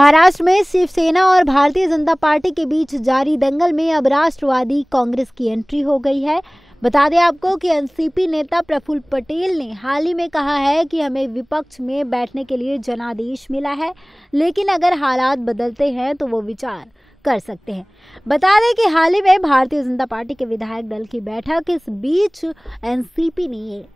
महाराष्ट्र में शिवसेना और भारतीय जनता पार्टी के बीच जारी दंगल में अब राष्ट्रवादी कांग्रेस की एंट्री हो गई है। बता दें आपको कि एनसीपी नेता प्रफुल्ल पटेल ने हाल ही में कहा है कि हमें विपक्ष में बैठने के लिए जनादेश मिला है, लेकिन अगर हालात बदलते हैं तो वो विचार कर सकते हैं। बता दें कि हाल ही में भारतीय जनता पार्टी के विधायक दल की बैठक, इस बीच एनसीपी ने ये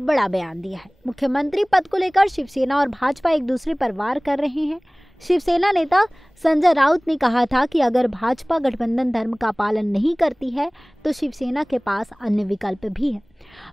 बड़ा बयान दिया है। मुख्यमंत्री पद को लेकर शिवसेना और भाजपा एक दूसरे पर वार कर रहे हैं। शिवसेना नेता संजय राउत ने कहा था कि अगर भाजपा गठबंधन धर्म का पालन नहीं करती है तो शिवसेना के पास अन्य विकल्प भी हैं।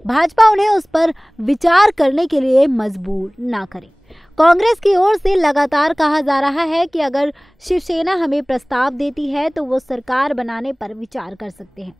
भाजपा उन्हें उस पर विचार करने के लिए मजबूर ना करे। कांग्रेस की ओर से लगातार कहा जा रहा है कि अगर शिवसेना हमें प्रस्ताव देती है तो वो सरकार बनाने पर विचार कर सकते हैं।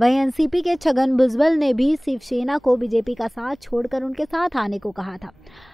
वहीं एनसीपी के छगन भुजबल ने भी शिवसेना को बीजेपी का साथ छोड़कर उनके साथ आने को कहा था।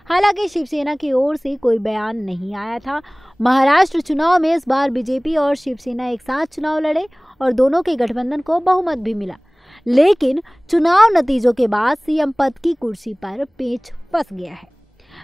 हालाँकि शिवसेना की ओर से कोई बयान नहीं आया था। महाराष्ट्र चुनाव में इस बार बीजेपी और शिवसेना एक साथ चुनाव लड़े और दोनों के गठबंधन को बहुमत भी मिला। लेकिन चुनाव नतीजों के बाद सीएम पद की कुर्सी पर पेच फंस गया है।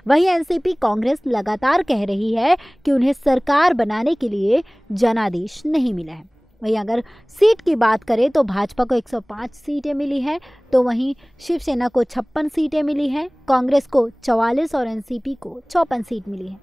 वहीं एनसीपी कांग्रेस लगातार कह रही है कि उन्हें सरकार बनाने के लिए जनादेश नहीं मिला है। वहीं अगर सीट की बात करें तो भाजपा को 105 सीटें मिली हैं तो वहीं शिवसेना को छप्पन सीटें मिली हैं, कांग्रेस को 44 और एनसीपी को चौपन सीट मिली है।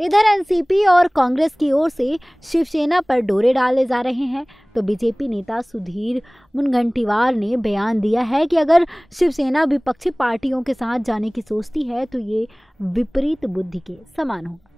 इधर एनसीपी और कांग्रेस की ओर से शिवसेना पर डोरे डाले जा रहे हैं। तो बीजेपी नेता सुधीर मुनगंटीवार ने बयान दिया है कि अगर शिवसेना विपक्षी पार्टियों के साथ जाने की सोचती है तो ये विपरीत बुद्धि के समान होगा।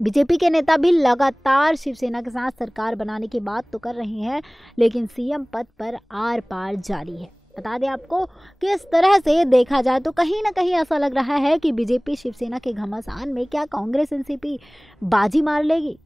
बीजेपी के नेता भी लगातार शिवसेना के साथ सरकार बनाने की बात तो कर रहे हैं, लेकिन सीएम पद पर आर पार जारी है। बता दें आपको, किस तरह से देखा जाए तो कहीं ना कहीं ऐसा लग रहा है कि बीजेपी शिवसेना के घमासान में क्या कांग्रेस एनसीपी बाजी मार लेगी।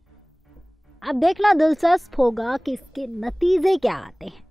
अब देखना दिलचस्प होगा कि इसके नतीजे क्या आते हैं।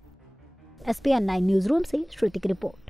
S P N nine newsroom से श्रुतिक रिपोर्ट।